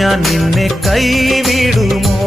ഞാൻ നിന്നെ കൈവിടുമോ?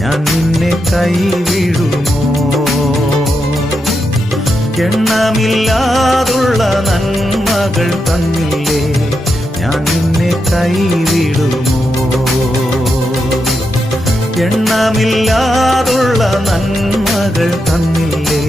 ഞാൻ നിന്നെ കൈവിടുമോ? എണ്ണമില്ലാതുള്ള നന്മകൾ തന്നില്ലേ? ഞാൻ നിന്നെ കൈവിടുമോ? എണ്ണമില്ലാതുള്ള നന്മകൾ തന്നില്ലേ?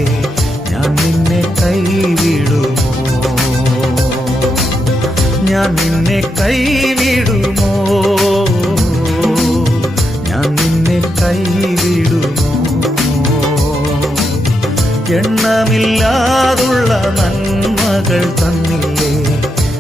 ഞാൻ നിന്നെ കൈവിടുമോ? ഞാൻ നിന്നെ കൈവിടുമോ? എണ്ണമില്ലാതുള്ള നന്മകൾ തന്നില്ലേ?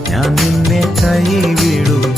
ഞാൻ നിന്നെ കൈവിടുമോ?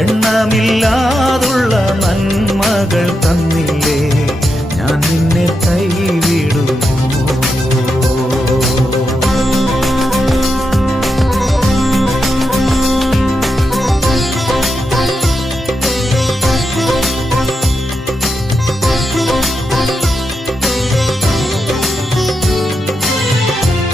എണ്ണമില്ലാതുള്ള നന്മകൾ തന്നില്ലേ? ഞാൻ നിന്നെ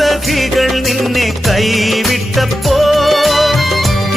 കൂട്ടുസഖികൾ നിന്നെ കൈവിട്ടപ്പോ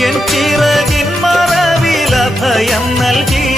എൻ ചിറകിൻ മറവില ഭയം നൽകി.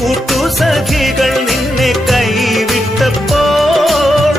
കൂട്ടു സഖികൾ നിന്നെ കൈവിട്ടപ്പോൾ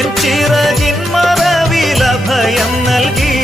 എൻ ചിറകിൻ മറവില ഭയം നൽകി.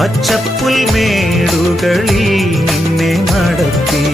പച്ചപ്പുൽമേടുകളിൽ നിന്നെ നടത്തി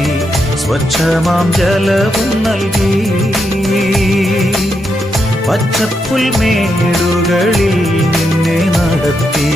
സ്വച്ഛമാം ജലവും നൽകി. പച്ചപ്പുൽമേടുകളിൽ നിന്നെ നടത്തി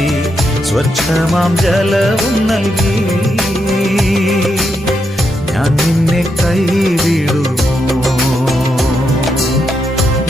സ്വച്ഛമാം ജലവും നൽകി. ഞാൻ നിന്നെ കൈവിടുമോ?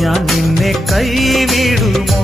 ഞാൻ നിന്നെ കൈവിടുമോ?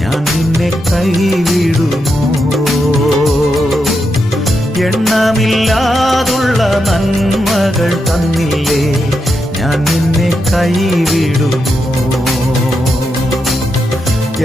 ഞാൻ നിന്നെ കൈവിടുമോ നിന്നെ കൈവിടുമോ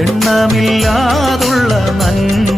എണ്ണമില്ലാതുള്ള നന്മകൾ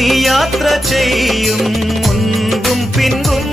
നീ യാത്ര ചെയ്യും മുൻപും പിൻപും.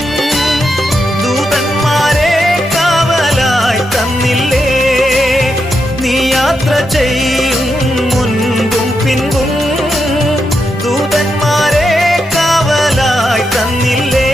ദൂതന്മാരെ കാവലായി തന്നില്ലേ? നീ യാത്ര ചെയ്യും മുൻപും പിൻപും. ദൂതന്മാരെ കാവലായി തന്നില്ലേ?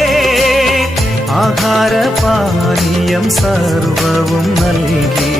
ആഹാരപാനീയം സർവവും നൽകി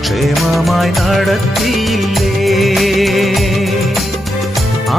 ക്ഷേമമായി നടത്തിയില്ലേ?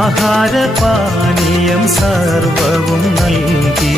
ആഹാരപാനീയം സർവവും നൽകി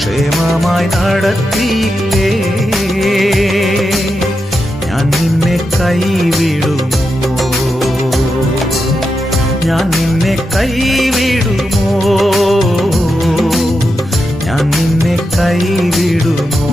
ക്ഷേമമായി നടത്തിയില്ലേ? ഞാൻ നിന്നെ കൈവിടുമോ? ഞാൻ നിന്നെ കൈവിടുമോ? ഞാൻ നിന്നെ കൈവിടുമോ?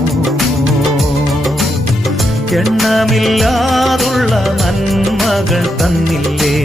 എണ്ണമില്ലാതുള്ള നന്മകൾ തന്നില്ലേ?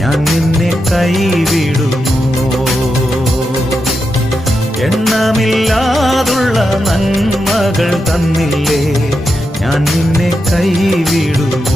ഞാൻ നിന്നെ കൈവിടുമോ? എണ്ണമില്ലാതുള്ള നന്മകൾ തന്നില്ലേ? ഞാൻ നിന്നെ കൈവിടുമോ